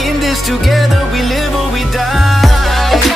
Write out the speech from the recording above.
in this together